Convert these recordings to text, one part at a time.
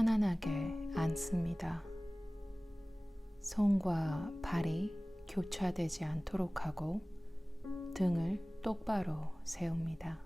편안하게 앉습니다. 손과 발이 교차되지 않도록 하고 등을 똑바로 세웁니다.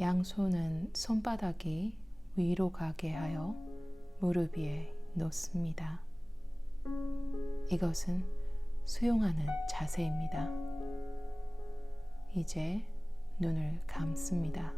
양손은 손바닥이 위로 가게 하여 무릎 위에 놓습니다. 이것은 수용하는 자세입니다. 이제 눈을 감습니다.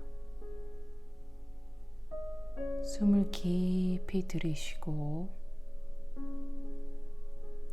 숨을 깊이 들이쉬고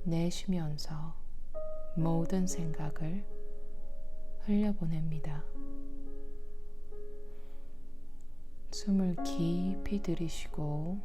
내쉬면서 모든 생각을 흘려보냅니다. 숨을 깊이 들이쉬고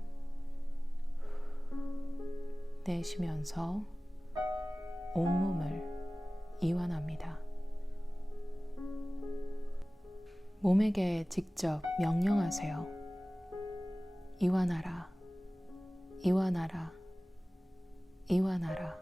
내쉬면서 온몸을 이완합니다. 몸에게 직접 명령하세요. 이완하라, 이완하라, 이완하라.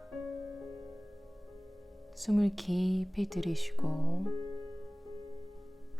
숨을 깊이 들이쉬고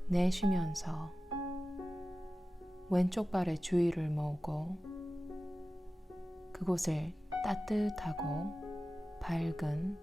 내쉬면서 왼쪽 발에 주의를 모으고 그곳을 따뜻하고 밝은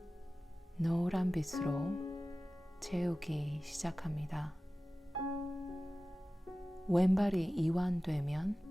노란 빛으로 채우기 시작합니다. 왼발이 이완되면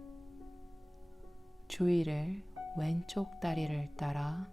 주위를 왼쪽 다리를 따라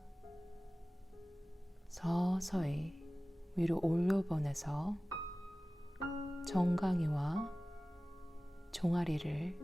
서서히 위로 올려보내서 정강이와 종아리를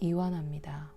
이완합니다.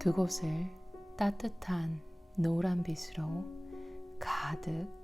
그곳을 따뜻한 노란 빛으로 가득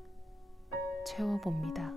채워봅니다.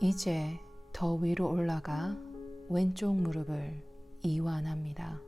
이제 더 위로 올라가 왼쪽 무릎을 이완합니다.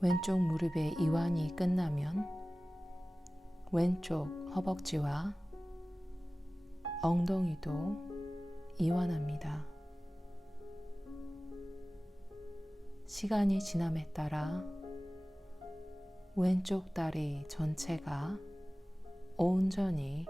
왼쪽 무릎의 이완이 끝나면 왼쪽 허벅지와 엉덩이도 이완합니다. 시간이 지남에 따라 왼쪽 다리 전체가 온전히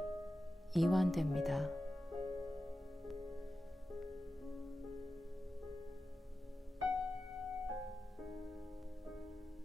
이완됩니다.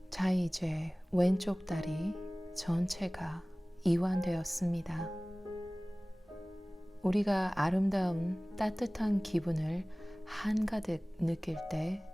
자, 이제 왼쪽 다리 전체가 이완되었습니다. 우리가 아름다운 따뜻한 기분을 한가득 느낄 때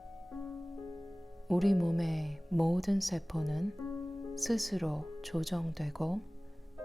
우리 몸의 모든 세포는 스스로 조정되고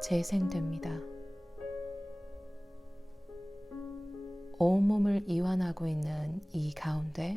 재생됩니다. 온몸을 이완하고 있는 이 가운데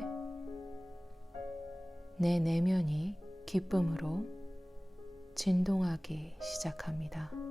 내 내면이 기쁨으로 진동하기 시작합니다.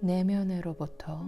내면으로부터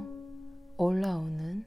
올라오는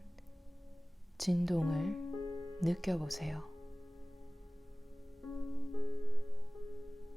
진동을 느껴보세요.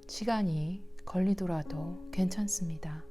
시간이 걸리더라도 괜찮습니다.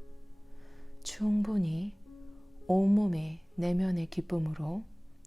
충분히 온몸의 내면의 기쁨으로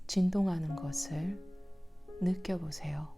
진동하는 것을 느껴보세요.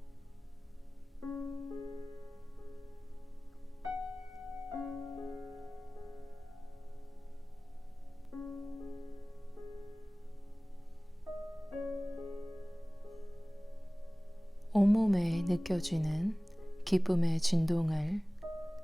온몸에 느껴지는 기쁨의 진동을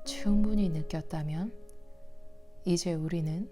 충분히 느꼈다면 이제 우리는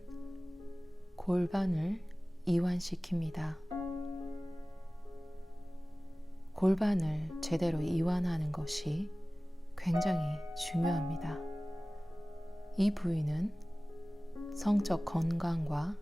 골반을 이완시킵니다. 골반을 제대로 이완하는 것이 굉장히 중요합니다. 이 부위는 성적 건강과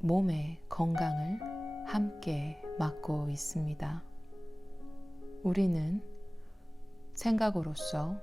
몸의 건강을 함께 맡고 있습니다. 우리는 생각으로서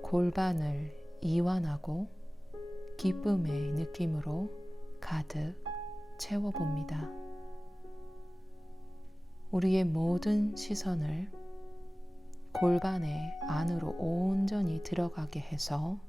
골반을 이완하고 기쁨의 느낌으로 가득 채워봅니다. 우리의 모든 시선을 골반의 안으로 온전히 들어가게 해서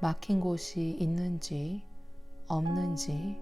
막힌 곳이 있는지 없는지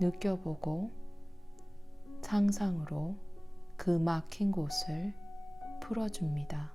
느껴보고 상상으로 그 막힌 곳을 풀어줍니다.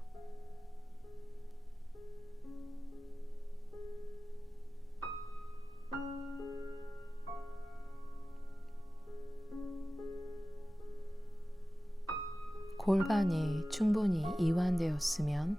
골반이 충분히 이완되었으면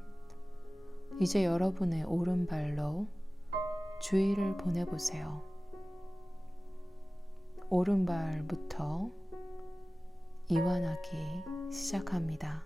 이제 여러분의 오른발로 주의를 보내보세요. 오른발부터 이완하기 시작합니다.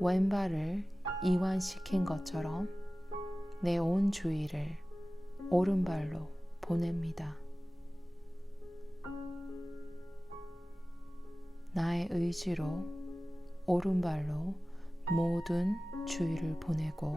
왼발을 이완시킨 것처럼 내 온 주의를 오른발로 보냅니다. 나의 의지로 오른발로 모든 주의를 보내고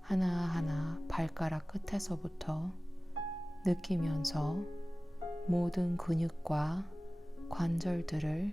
하나하나 발가락 끝에서부터 느끼면서 모든 근육과 관절들을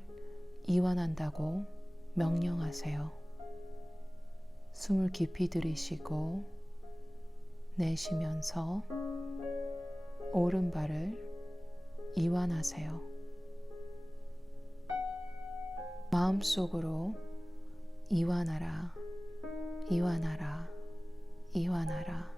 이완한다고 명령하세요. 숨을 깊이 들이쉬고 내쉬면서 오른발을 이완하세요. 마음속으로 이완하라, 이완하라, 이완하라.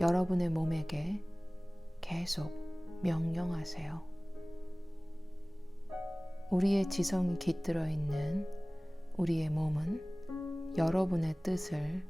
여러분의 몸에게 계속 명령하세요. 우리의 지성이 깃들어 있는 우리의 몸은 여러분의 뜻을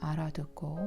알아듣고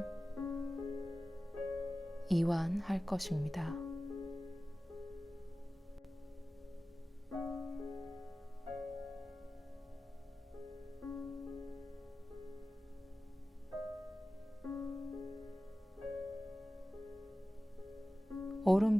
이완할 것입니다.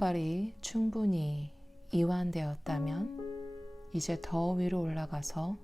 오른발이 충분히 이완되었다면 이제 더 위로 올라가서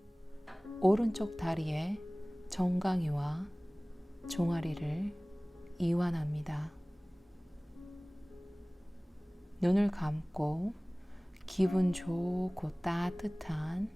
오른쪽 다리에 정강이와 종아리를 이완합니다. 눈을 감고 기분 좋고 따뜻한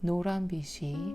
노란 빛이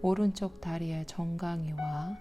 오른쪽 다리의 정강이와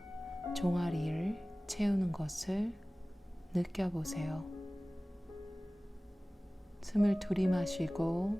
종아리를 채우는 것을 느껴보세요. 숨을 들이마시고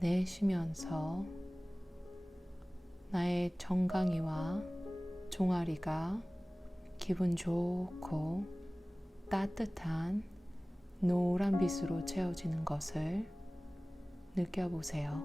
내쉬면서 나의 정강이와 종아리가 기분 좋고 따뜻한 노란 빛으로 채워지는 것을 느껴보세요.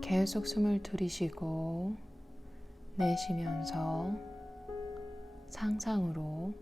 계속 숨을 들이쉬고 내쉬면서 상상으로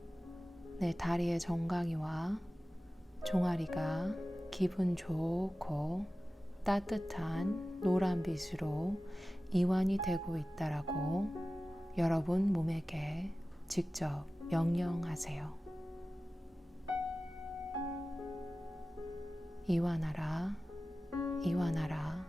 내 다리의 정강이와 종아리가 기분 좋고 따뜻한 노란빛으로 이완이 되고 있다라고 여러분 몸에게 직접 명령하세요. 이완하라, 이완하라,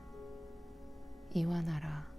이완하라.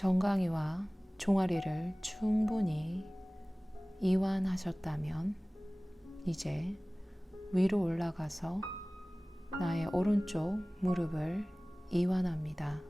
정강이와 종아리를 충분히 이완하셨다면 이제 위로 올라가서 나의 오른쪽 무릎을 이완합니다.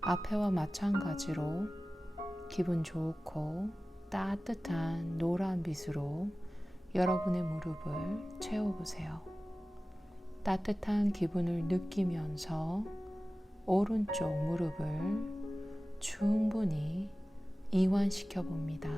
앞에와 마찬가지로 기분 좋고 따뜻한 노란 빛으로 여러분의 무릎을 채워보세요. 따뜻한 기분을 느끼면서 오른쪽 무릎을 충분히 이완시켜 봅니다.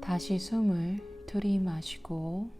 다시 숨을 들이마시고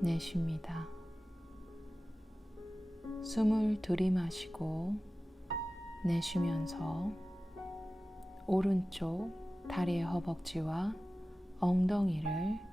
내쉽니다. 숨을 들이마시고 내쉬면서 오른쪽 다리의 허벅지와 엉덩이를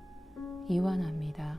이완합니다.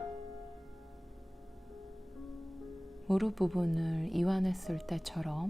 무릎 부분을 이완했을 때처럼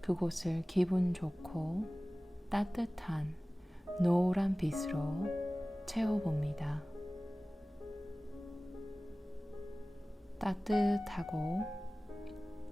그곳을 기분 좋고 따뜻한 노란 빛으로 채워봅니다. 따뜻하고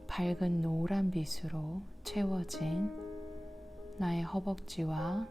밝은 노란 빛으로 채워진 나의 허벅지와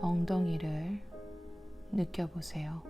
엉덩이를 느껴보세요.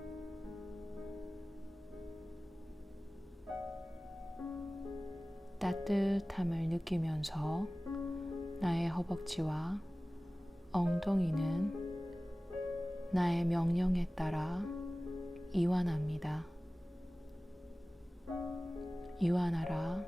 따뜻함을 느끼면서 나의 허벅지와 엉덩이는 나의 명령에 따라 이완합니다. 이완하라,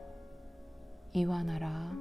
이완하라,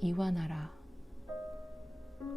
이완하라.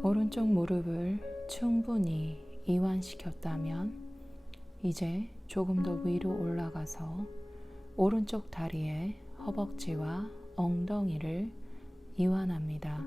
오른쪽 무릎을 충분히 이완시켰다면 이제 조금 더 위로 올라가서 오른쪽 다리에 허벅지와 엉덩이를 이완합니다.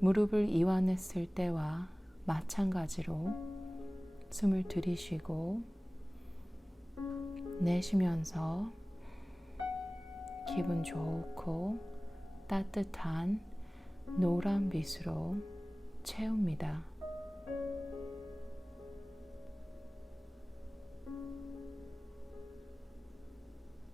무릎을 이완했을 때와 마찬가지로 숨을 들이쉬고 내쉬면서 기분 좋고 따뜻한 노란 빛으로 채웁니다.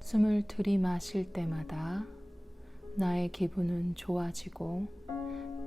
숨을 들이마실 때마다 나의 기분은 좋아지고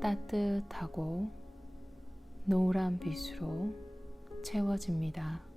따뜻하고 노란 빛으로 채워집니다.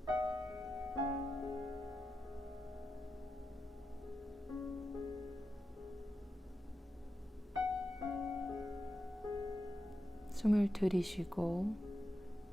숨을 들이쉬고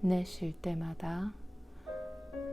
내쉴 때마다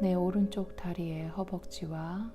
내 오른쪽 다리의 허벅지와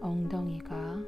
엉덩이가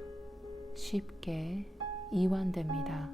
쉽게 이완됩니다.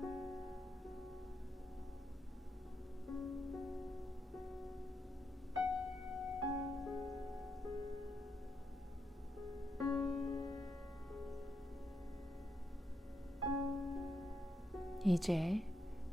이제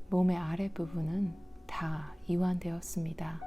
몸의 아랫부분은 다 이완되었습니다.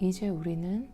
이제 우리는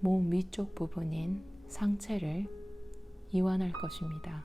몸 위쪽 부분인 상체를 이완할 것입니다.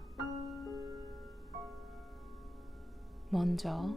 먼저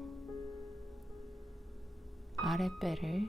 아랫배를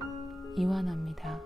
이완합니다.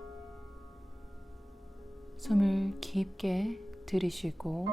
숨을 깊게 들이쉬고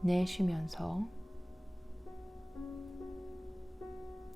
내쉬면서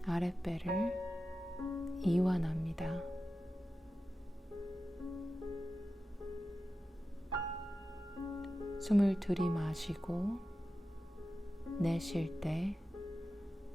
아랫배를 이완합니다. 숨을 들이마시고 내쉴 때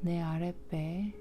내 아랫배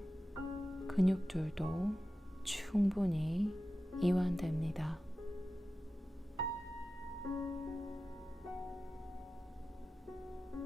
근육들도 충분히 이완됩니다.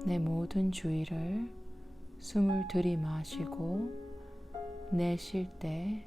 내 모든 주의를 숨을 들이마시고 내쉴 때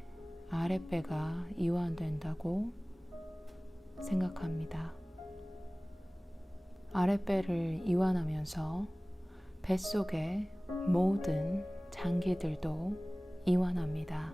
아랫배가 이완된다고 생각합니다. 아랫배를 이완하면서 뱃속의 모든 장기들도 이완합니다.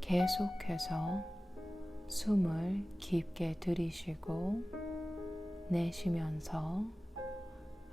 계속해서 숨을 깊게 들이쉬고 내쉬면서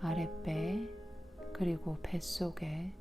아랫배 그리고 뱃속의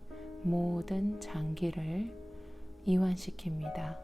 모든 장기를 이완시킵니다.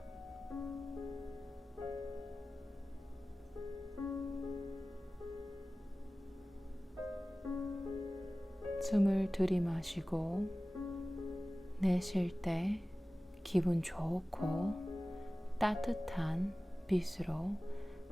숨을 들이마시고 내쉴 때 기분 좋고 따뜻한 빛으로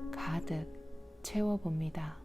가득 채워봅니다.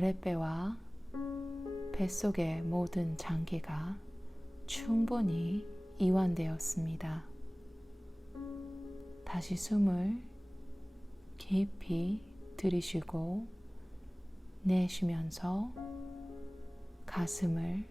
아랫배와 뱃속의 모든 장기가 충분히 이완되었습니다. 다시 숨을 깊이 들이쉬고 내쉬면서 가슴을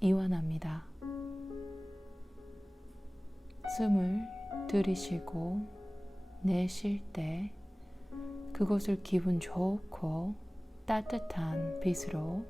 이완합니다. 숨을 들이쉬고 내쉴 때 그곳을 기분 좋고 따뜻한 빛으로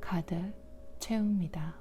가득 채웁니다.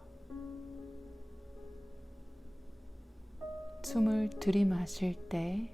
숨을 들이마실 때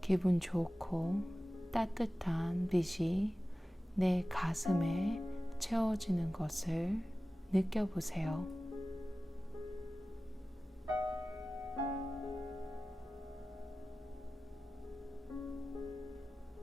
기분 좋고 따뜻한 빛이 내 가슴에 채워지는 것을 느껴보세요.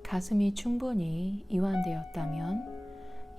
가슴이 충분히 이완되었다면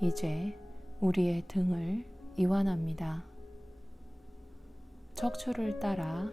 이제 우리의 등을 이완합니다. 척추를 따라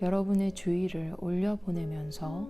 여러분의 주의를 올려보내면서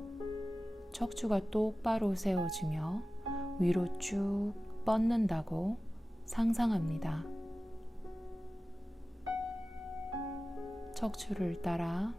척추가 똑바로 세워지며 위로 쭉 뻗는다고 상상합니다. 척추를 따라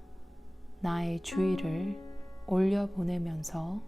나의 주의를 올려보내면서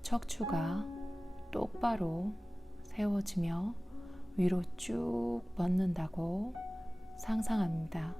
척추가 똑바로 세워지며 위로 쭉 뻗는다고 상상합니다.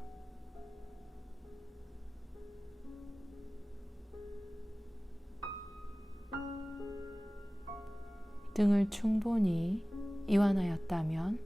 등을 충분히 이완하였다면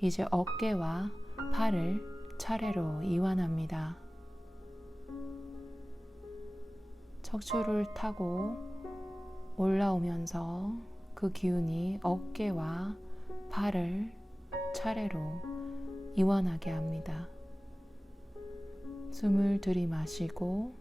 이제 어깨와 팔을 차례로 이완합니다. 척추를 타고 올라오면서 그 기운이 어깨와 팔을 차례로 이완하게 합니다. 숨을 들이마시고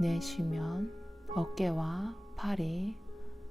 내쉬면 어깨와 팔이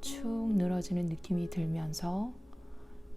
축 늘어지는 느낌이 들면서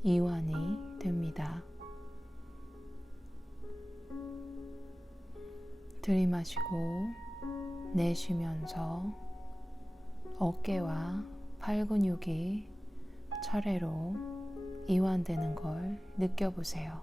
이완이 됩니다. 들이마시고 내쉬면서 어깨와 팔 근육이 차례로 이완되는 걸 느껴보세요.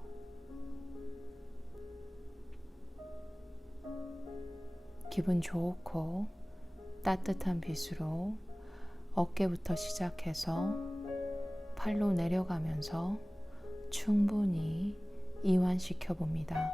기분 좋고 따뜻한 빗으로 어깨부터 시작해서 팔로 내려가면서 충분히 이완시켜 봅니다.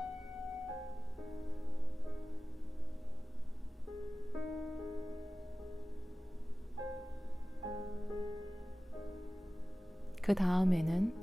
그 다음에는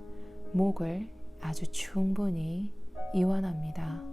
목을 아주 충분히 이완합니다.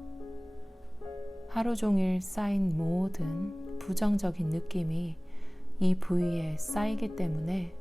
하루 종일 쌓인 모든 부정적인 느낌이 이 부위에 쌓이기 때문에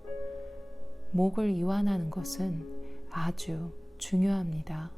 목을 이완하는 것은 아주 중요합니다.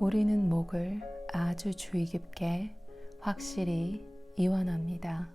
우리는 목을 아주 주의 깊게 확실히 이완합니다.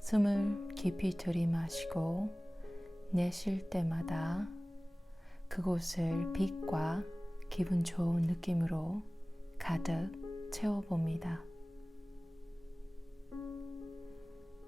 숨을 깊이 들이마시고 내쉴 때마다 그곳을 빛과 기분 좋은 느낌으로 가득 채워봅니다.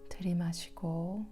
들이마시고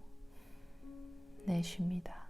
내쉽니다.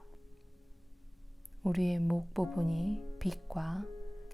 우리의 목 부분이 빛과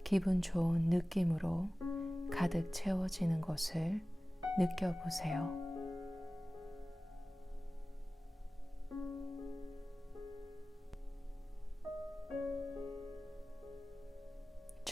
기분 좋은 느낌으로 가득 채워지는 것을 느껴보세요.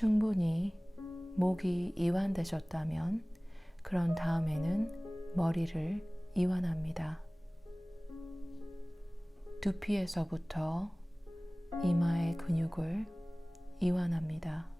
충분히 목이 이완되셨다면 그런 다음에는 머리를 이완합니다. 두피에서부터 이마의 근육을 이완합니다.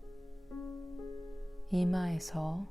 이마에서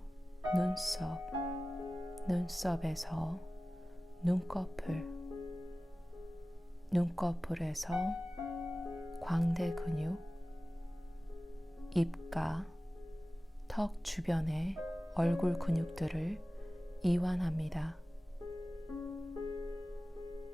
눈썹, 눈썹에서 눈꺼풀, 눈꺼풀에서 광대 근육, 입가, 턱 주변의 얼굴 근육들을 이완합니다.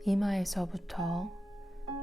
이마에서부터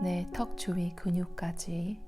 내 턱 주위 근육까지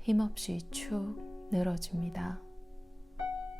힘없이 축 늘어집니다.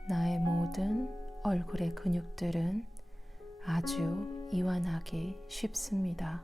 나의 모든 얼굴의 근육들은 아주 이완하기 쉽습니다.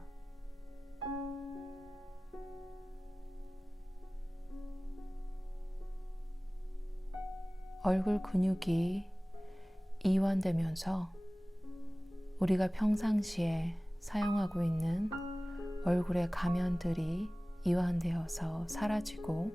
얼굴 근육이 이완되면서 우리가 평상시에 사용하고 있는 얼굴의 가면들이 이완되어서 사라지고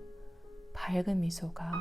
밝은 미소가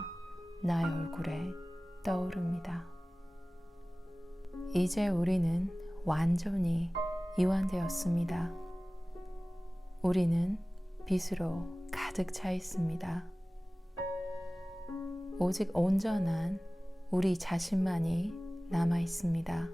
나의 얼굴에 떠오릅니다. 이제 우리는 완전히 이완되었습니다. 우리는 빛으로 가득 차 있습니다. 오직 온전한 우리 자신만이 남아 있습니다.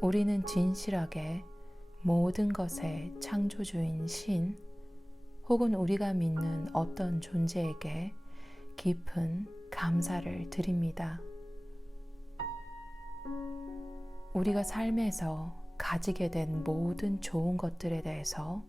우리는 진실하게 모든 것의 창조주인 신 혹은 우리가 믿는 어떤 존재에게 깊은 감사를 드립니다. 우리가 삶에서 가지게 된 모든 좋은 것들에 대해서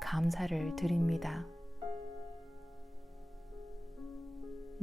감사를 드립니다.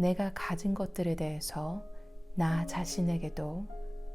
내가 가진 것들에 대해서 나 자신에게도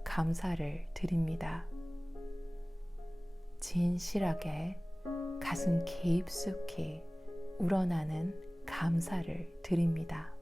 감사를 드립니다. 진실하게 가슴 깊숙이 우러나는 감사를 드립니다.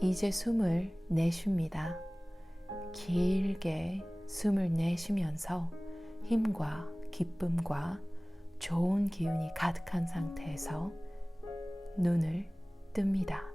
이제 숨을 내쉽니다. 길게 숨을 내쉬면서 힘과 기쁨과 좋은 기운이 가득한 상태에서 눈을 뜹니다.